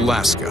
Alaska.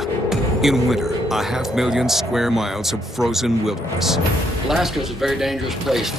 In winter, a half million square miles of frozen wilderness. Alaska is a very dangerous place.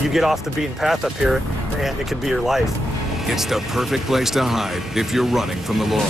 You get off the beaten path up here, and it could be your life. It's the perfect place to hide if you're running from the law.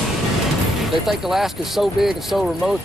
They think Alaska's so big and so remote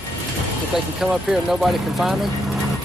that they can come up here and nobody can find them.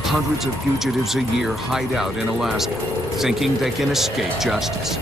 Hundreds of fugitives a year hide out in Alaska, thinking they can escape justice.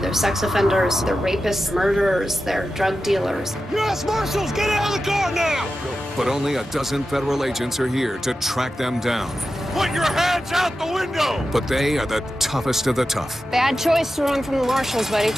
They're sex offenders, they're rapists, murderers, they're drug dealers. U.S. Marshals, get out of the car now! But only a dozen federal agents are here to track them down. Put your hands out the window! But they are the toughest of the tough. Bad choice to run from the marshals, buddy.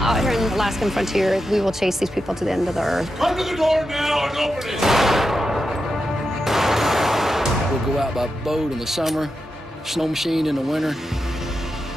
Out here in the Alaskan frontier, we will chase these people to the end of the earth. Come to the door now and open it! We'll go out by boat in the summer, snow machine in the winter.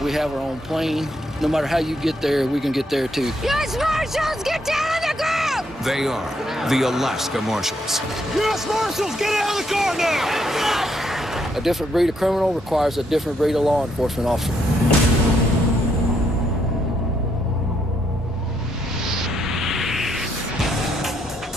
We have our own plane. No matter how you get there, we can get there too. U.S. Marshals, get down on the ground! They are the Alaska Marshals. U.S. Marshals, get out of the car now! A different breed of criminal requires a different breed of law enforcement officer.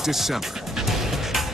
December.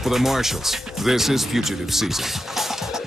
For the Marshals, this is fugitive season.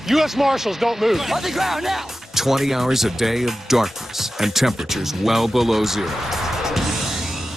U.S. Marshals, don't move. On the ground now! 20 hours a day of darkness and temperatures well below zero.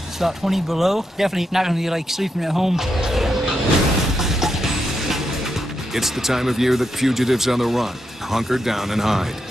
It's about 20 below. Definitely not going to be like sleeping at home. It's the time of year that fugitives on the run hunker down and hide.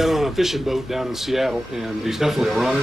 He got on a fishing boat down in Seattle, and he's definitely a runner.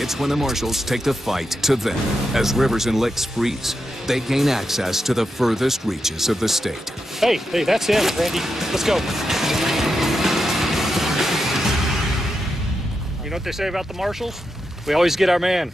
It's when the marshals take the fight to them. As rivers and lakes freeze, they gain access to the furthest reaches of the state. Hey, hey, that's him, Randy. Let's go. You know what they say about the marshals? We always get our man.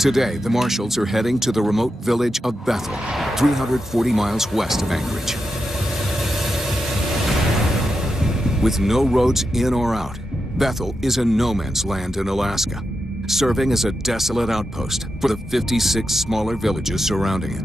Today, the marshals are heading to the remote village of Bethel, 340 miles west of Anchorage. With no roads in or out, Bethel is a no man's land in Alaska, serving as a desolate outpost for the 56 smaller villages surrounding it.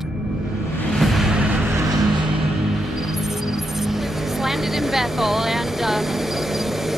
Just landed in Bethel, and um,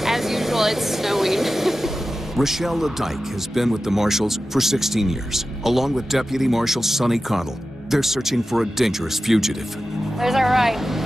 as usual, it's snowing. Rochelle LeDyke has been with the Marshals for 16 years, along with Deputy Marshal Sonny Connell. They're searching for a dangerous fugitive. There's our right.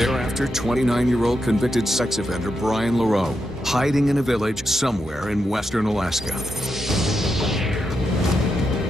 They're 29-year-old convicted sex offender Brian LaRoe, hiding in a village somewhere in western Alaska.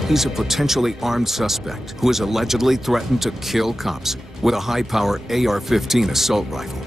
He's a potentially armed suspect who has allegedly threatened to kill cops with a high-power AR-15 assault rifle.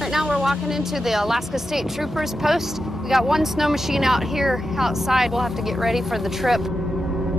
Right now we're walking into the Alaska State Troopers post. We got one snow machine out here outside. We'll have to get ready for the trip.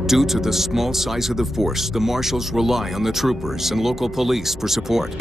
Due to the small size of the force, the marshals rely on the troopers and local police for support.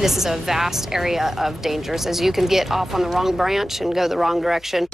This is a vast area of dangers. As you can get off on the wrong branch and go the wrong direction,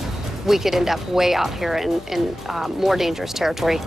we could end up way out here in, in um, more dangerous territory.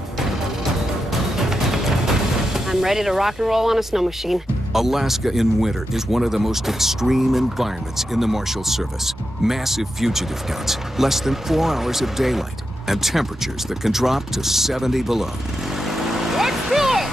I'm ready to rock and roll on a snow machine. Alaska in winter is one of the most extreme environments in the Marshal Service. Massive fugitive counts, less than four hours of daylight, and temperatures that can drop to 70 below. Let's do it!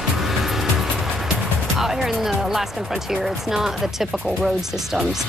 Out here in the Alaskan frontier, it's not the typical road systems.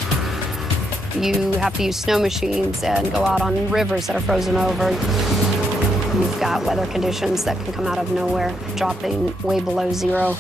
You have to use snow machines and go out on rivers that are frozen over. You've got weather conditions that can come out of nowhere, dropping way below zero.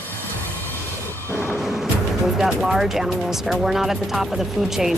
We've got large animals where we're not at the top of the food chain.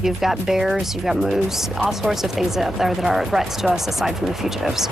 You've got bears, you've got moose, all sorts of things out there that are threats to us aside from the fugitives.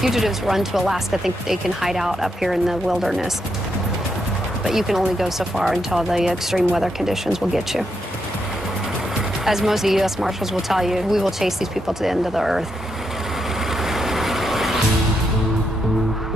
Fugitives run to Alaska, think they can hide out up here in the wilderness. But you can only go so far until the extreme weather conditions will get you. As most of the U.S. Marshals will tell you, we will chase these people to the end of the earth.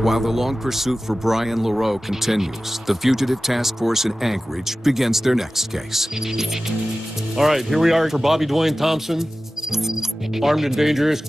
While the long pursuit for Brian LaRoe continues, the Fugitive Task Force in Anchorage begins their next case. All right, here we are for Bobby Dwayne Thompson, armed and dangerous.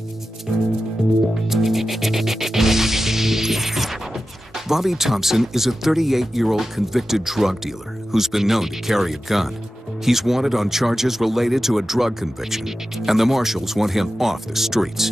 Bobby Thompson is a 38-year-old convicted drug dealer who's been known to carry a gun. He's wanted on charges related to a drug conviction, and the marshals want him off the streets.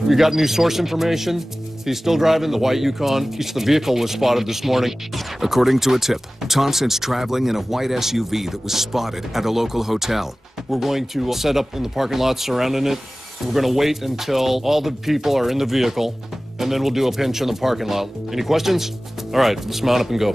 We got new source information. He's still driving the white Yukon. He's, the vehicle was spotted this morning. According to a tip, Thompson's traveling in a white SUV that was spotted at a local hotel. We're going to set up in the parking lot surrounding it. We're going to wait until all the people are in the vehicle, and then we'll do a pinch in the parking lot. Any questions? All right, let's mount up and go.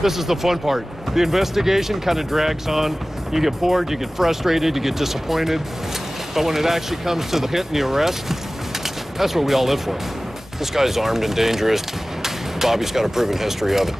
This is the fun part. The investigation kind of drags on. You get bored, you get frustrated, you get disappointed. But when it actually comes to the hit and the arrest, that's what we all live for. This guy's armed and dangerous. Bobby's got a proven history of it.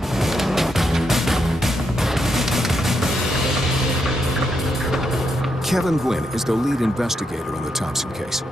Kevin Gwynn is the lead investigator on the Thompson case.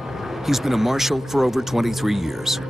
He's been a marshal for over 23 years.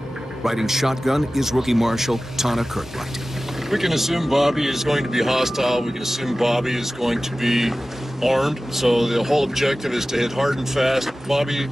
Riding shotgun is rookie marshal Tana Kirklight. We can assume Bobby is going to be hostile. We can assume Bobby is going to be armed. So the whole objective is to hit hard and fast. Bobby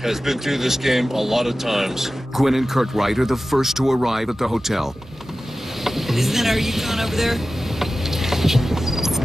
has been through this game a lot of times. Gwynn and Kirklight are the first to arrive at the hotel. Isn't that our Yukon over there?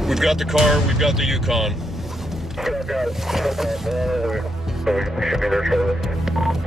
We've got the car, we've got the Yukon.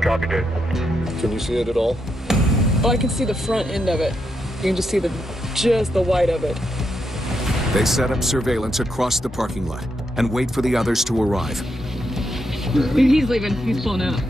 Copy, dude. Can you see it at all? Oh, I can see the front end of it. You can just see the just the white of it. They set up surveillance across the parking lot and wait for the others to arrive. He's leaving. He's pulling out.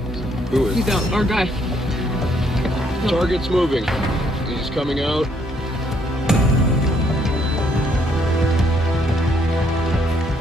Who is? He's out. Our guy. Target's moving. He's coming out.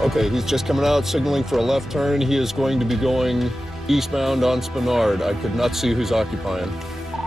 Okay, he's just coming out, signaling for a left turn. He is going to be going eastbound on Spenard. I could not see who's occupying.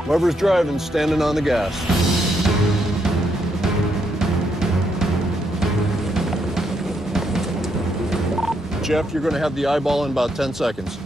Whoever's driving, standing on the gas. Jeff, you're going to have the eyeball in about 10 seconds.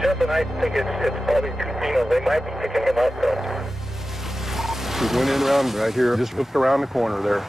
Jeff and I think it's, it's probably, you know, they might be picking him up though. We went in around right here, just hooked around the corner there.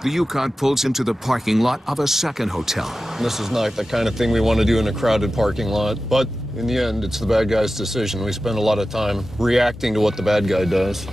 The Yukon pulls into the parking lot of a second hotel. This is not the kind of thing we want to do in a crowded parking lot, but in the end, it's the bad guy's decision. We spend a lot of time reacting to what the bad guy does.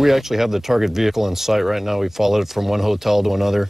We actually have the target vehicle in sight right now. We followed it from one hotel to another.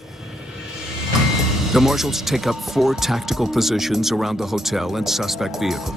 The marshals take up four tactical positions around the hotel and suspect vehicle.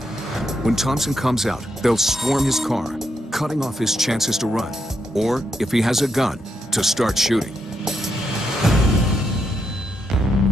When Thompson comes out, they'll swarm his car, cutting off his chances to run, or, if he has a gun, to start shooting.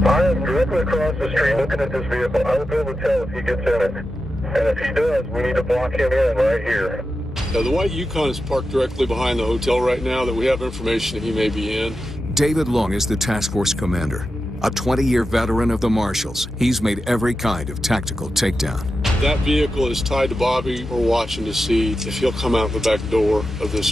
I am directly across the street looking at this vehicle. I will be able to tell if he gets in it. And if he does, we need to block him in right here. Now, the white Yukon is parked directly behind the hotel right now that we have information that he may be in. David Long is the task force commander. A 20-year veteran of the Marshals, he's made every kind of tactical takedown. That vehicle is tied to Bobby. We're watching to see if he'll come out the back door of this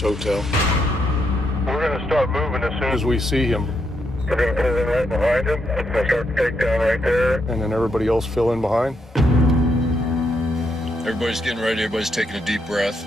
hotel. We're going to start moving as soon As we see him, We're going to pull in right behind him. We're going to start the takedown right there. and then everybody else fill in behind. Everybody's getting ready. Everybody's taking a deep breath.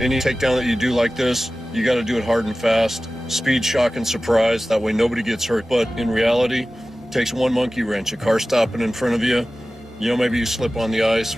Any takedown that you do like this, you got to do it hard and fast. Speed, shock, and surprise. That way nobody gets hurt. But in reality, it takes one monkey wrench. A car stopping in front of you, you know, maybe you slip on the ice.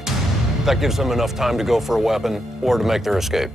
That gives them enough time to go for a weapon or to make their escape.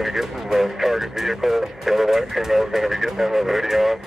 Going to get in the target vehicle. The other white female is going to be getting in the hoodie on.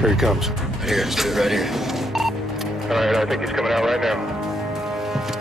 Here he comes. Here, let's do it right here. All right, I think he's coming out right now.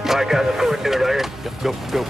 All right, guys, let's go and do it right here. Yep, go, go.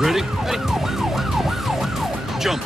Ready? Ready? Jump.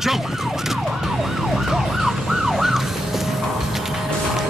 Jump.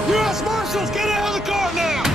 U.S. Marshals, get out of the car now!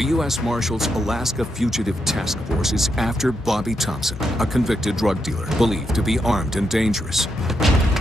The U.S. Marshals Alaska Fugitive Task Force is after Bobby Thompson, a convicted drug dealer believed to be armed and dangerous.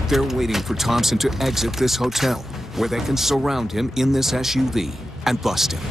They're waiting for Thompson to exit this hotel, where they can surround him in this SUV and bust him.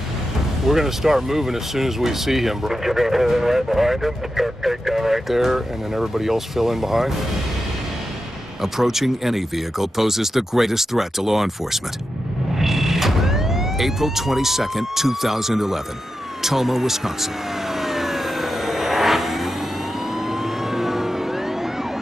We're going to start moving as soon as we see him. bro. You're going to pull in right behind him. Start the takedown right there. There, and then everybody else fill in behind. Approaching any vehicle poses the greatest threat to law enforcement. April 22nd, 2011, Tomah, Wisconsin.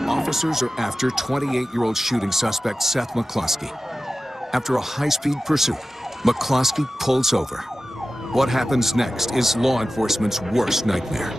Officers are after 28-year-old shooting suspect Seth McCloskey. After a high-speed pursuit, McCloskey pulls over. What happens next is law enforcement's worst nightmare.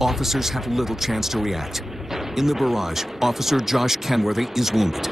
Officers have little chance to react. In the barrage, Officer Josh Kenworthy is wounded.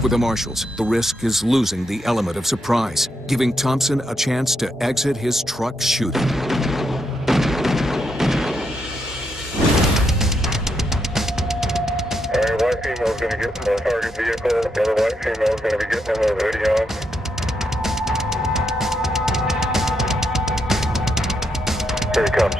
For the marshals, the risk is losing the element of surprise, giving Thompson a chance to exit his truck shooting. Here he comes.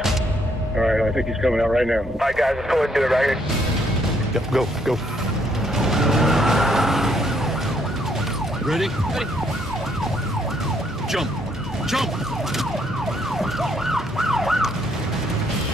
All right, I think he's coming out right now. All right, guys, let's go ahead and do it right here. Yep, go, go. Ready? Ready. Jump. Jump.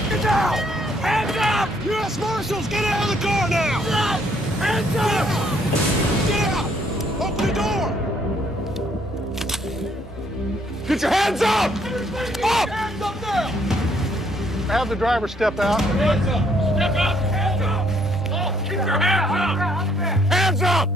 Get down! Hands up! U.S. Marshals, get out of the car now! Hands up! Get out! Open the door! Get your hands up! Up! Hands up now! Have the driver step out. Hands up! Step up! Hands up! Oh, keep your hands up! Hands up!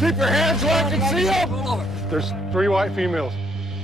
Keep your hands where I can see them. There's three white females.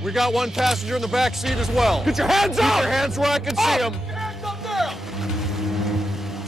We got one passenger in the back seat as well. Get your hands up. Keep your hands where I can see them. Hands up now!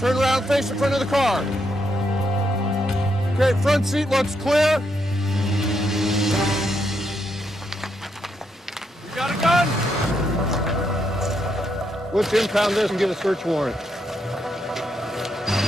Turn around, face the front of the car. Okay, front seat looks clear. You got a gun? Let's impound this and get a search warrant.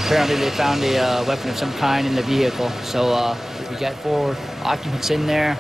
Apparently they found a uh, weapon of some kind in the vehicle. So uh, we got four occupants in there.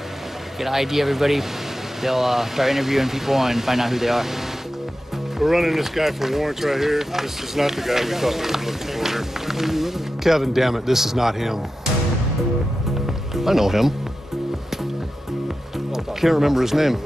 Get an ID everybody. They'll uh, start interviewing people and find out who they are. We're running this guy for warrants right here. This is not the guy we thought we were looking for here. Kevin, damn it, this is not him. I know him. I can't remember his name.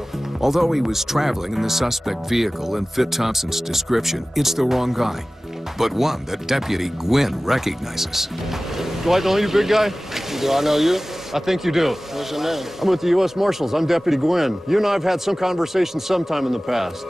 Although he was traveling in the suspect vehicle and fit Thompson's description, it's the wrong guy. But one that Deputy Gwynn recognizes. Do I know you, big guy? Do I know you? I think you do. What's your name? I'm with the U.S. Marshals. I'm Deputy Gwynn. You and I have had some conversation sometime in the past.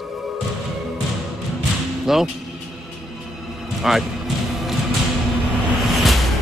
No? All right.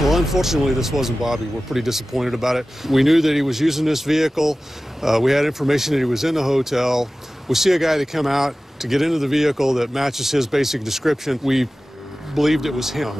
Well, unfortunately, this wasn't Bobby. We're pretty disappointed about it. We knew that he was using this vehicle. Uh, we had information that he was in the hotel. We see a guy that come out to get into the vehicle that matches his basic description. We believed it was him.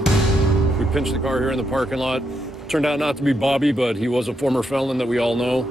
We pinched the car here in the parking lot. Turned out not to be Bobby, but he was a former felon that we all know.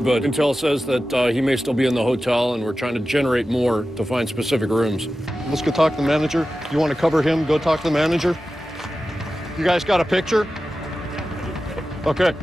But intel says that uh, he may still be in the hotel, and we're trying to generate more to find specific rooms. Let's go talk to the manager. You want to cover him? Go talk to the manager. You guys got a picture? Okay.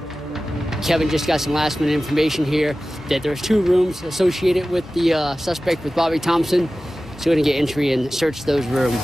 Kevin just got some last minute information here that there's two rooms associated with the uh, suspect with Bobby Thompson. So we're gonna get entry and search those rooms.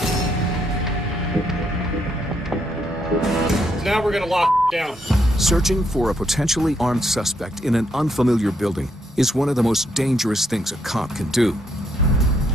Now we're gonna lock down. Searching for a potentially armed suspect in an unfamiliar building is one of the most dangerous things a cop can do.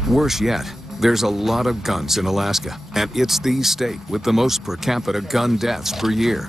Worse yet, there's a lot of guns in Alaska, and it's the state with the most per capita gun deaths per year.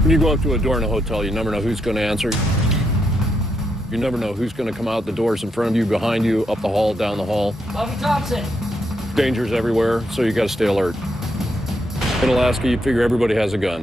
When you go up to a door in a hotel, you never know who's going to answer. You never know who's going to come out the doors in front of you, behind you, up the hall, down the hall. Bobby Thompson. Dangers everywhere, so you got to stay alert. In Alaska, you figure everybody has a gun.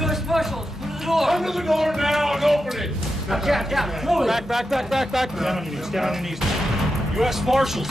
U.S. Marshals, go to the door. Come to the door now and open it. Down, down. Back, back, back, back, back. Down on your knees, down on your knees. U.S. Marshals,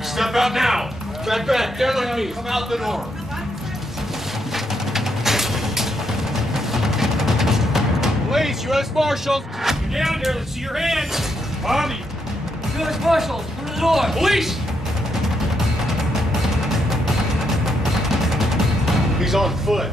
step out now. Back, back, down on your knees. Come out the door. Police, U.S. Marshals. Get down there, let's see your hands. Bobby. U.S. Marshals, go to the door. Police. He's on foot.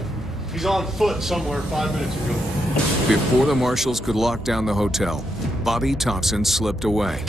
He's on foot somewhere five minutes ago. Before the marshals could lock down the hotel, Bobby Thompson slipped away.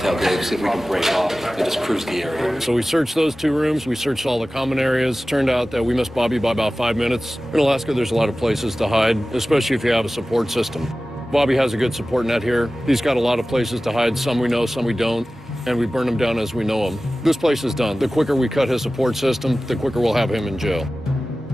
Tell Dave, see if we can break off and just cruise the area. So we searched those two rooms. We searched all the common areas. Turned out that we missed Bobby by about five minutes. In Alaska, there's a lot of places to hide, especially if you have a support system. Bobby has a good support net here. He's got a lot of places to hide. Some we know, some we don't. and we burn them down as we know them. This place is done. The quicker we cut his support system, the quicker we'll have him in jail.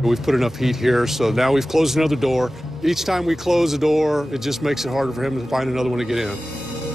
We've put enough heat here, so now we've closed another door. Each time we close a door, it just makes it harder for him to find another one to get in.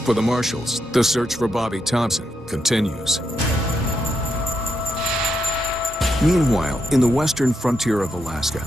For the marshals, the search for Bobby Thompson continues. Meanwhile, in the western frontier of Alaska,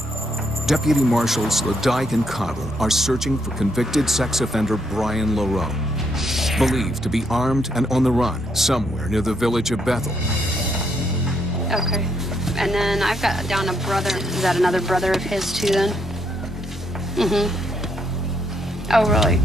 Deputy Marshals Ledyke and Cottle are searching for convicted sex offender Brian LaRoe, believed to be armed and on the run somewhere near the village of Bethel. Okay. And then I've got down a brother. Is that another brother of his too then? Mm-hmm. Oh, really?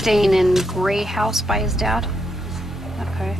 Staying in Gray House by his dad? Okay.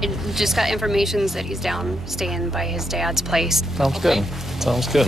It just got information that he's down staying by his dad's place. Sounds good. Sounds good.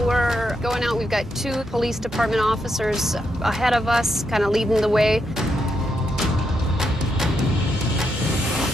We're going out. We've got two police department officers ahead of us, kind of leading the way.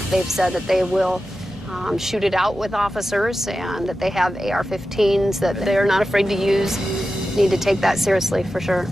They've said that they will um, shoot it out with officers and that they have AR 15s that they're not afraid to use. Need to take that seriously for sure.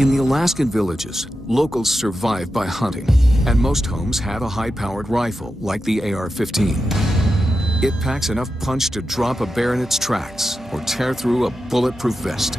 In the Alaskan villages, locals survive by hunting, and most homes have a high-powered rifle like the AR-15. It packs enough punch to drop a bear in its tracks or tear through a bulletproof vest.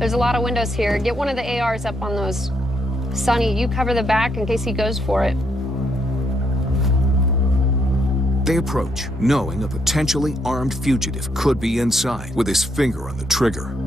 There's a lot of windows here. Get one of the ARs up on those. Sonny, you cover the back in case he goes for it. They approach, knowing a potentially armed fugitive could be inside with his finger on the trigger.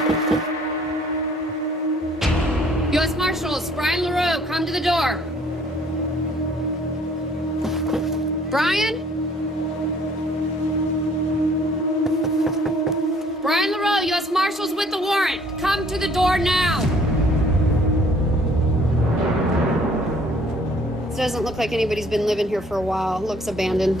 This doesn't look like anybody's been living here for a while. Looks abandoned.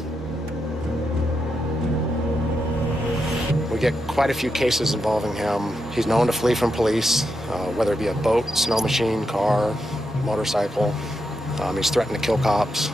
We get quite a few cases involving him. He's known to flee from police, uh, whether it be a boat, snow machine, car, motorcycle. Um, he's threatened to kill cops.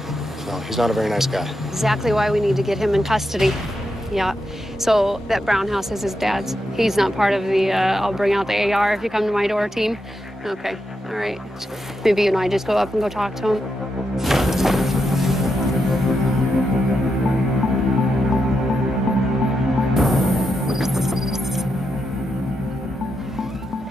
So he's not a very nice guy. Exactly why we need to get him in custody. Yeah. So that brown house is his dad's. He's not part of the uh, I'll bring out the AR if you come to my door team. Okay. All right. Maybe you and I just go up and go talk to him.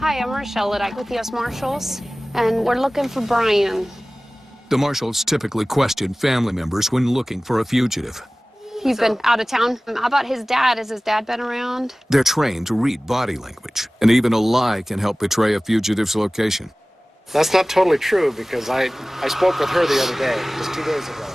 Hi, I'm Rochelle Ledyke with the U.S. Marshals, and we're looking for Brian. The marshals typically question family members when looking for a fugitive. You've been out of town. How about his dad? Has his dad been around? They're trained to read body language, and even a lie can help betray a fugitive's location. That's not totally true because I, I spoke with her the other day, just two days ago.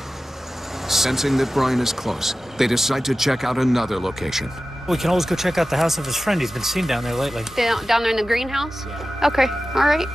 Sensing that Brian is close, they decide to check out another location. We can always go check out the house of his friend. He's been seen down there lately. Down, down there in the greenhouse? Okay, all right.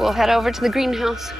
We'll head over to the greenhouse.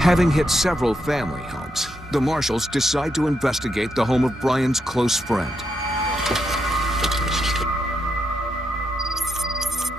Having hit several family homes, the marshals decide to investigate the home of Brian's close friend.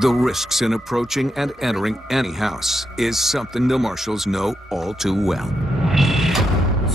The risks in approaching and entering any house is something the marshals know all too well.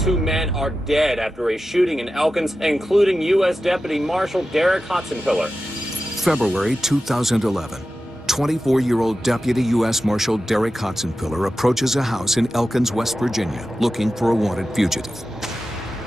Two men are dead after a shooting in Elkins, including U.S. Deputy Marshal Derek Hotsinpiller. February 2011. 24-year-old Deputy U.S. Marshal Derek Hotsinpiller approaches a house in Elkins, West Virginia, looking for a wanted fugitive.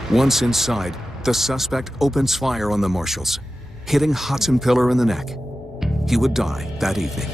Once inside, the suspect opens fire on the marshals, hitting Hotsinpiller in the neck. He would die that evening.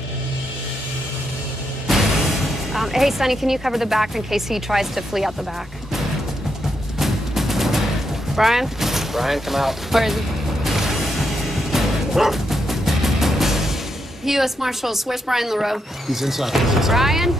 Um, hey, Sonny, can you cover the back in case he tries to flee out the back? Brian? Brian, come out. Where is he? U.S. Marshals, where's Brian LaRoe? He's inside. He's inside. Brian?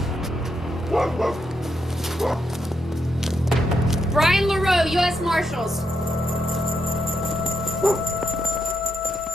Brian LaRoe, U.S. Marshals.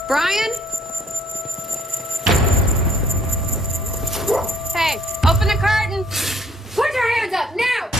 Brian? Hey, open the curtain. Put your hands up now.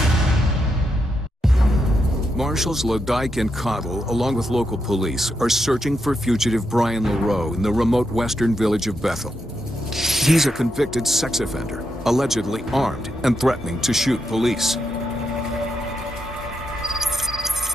Marshals Ladyke and Cottle, along with local police, are searching for fugitive Brian LaRoe in the remote western village of Bethel. He's a convicted sex offender, allegedly armed and threatening to shoot police.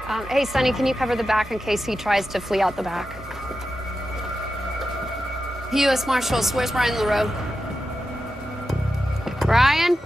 Um, hey, Sonny, can you cover the back in case he tries to flee out the back? U.S. Marshals, where's Brian LaRoe? Brian? Brian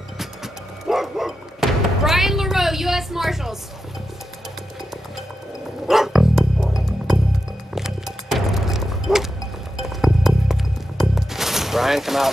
Brian, come out.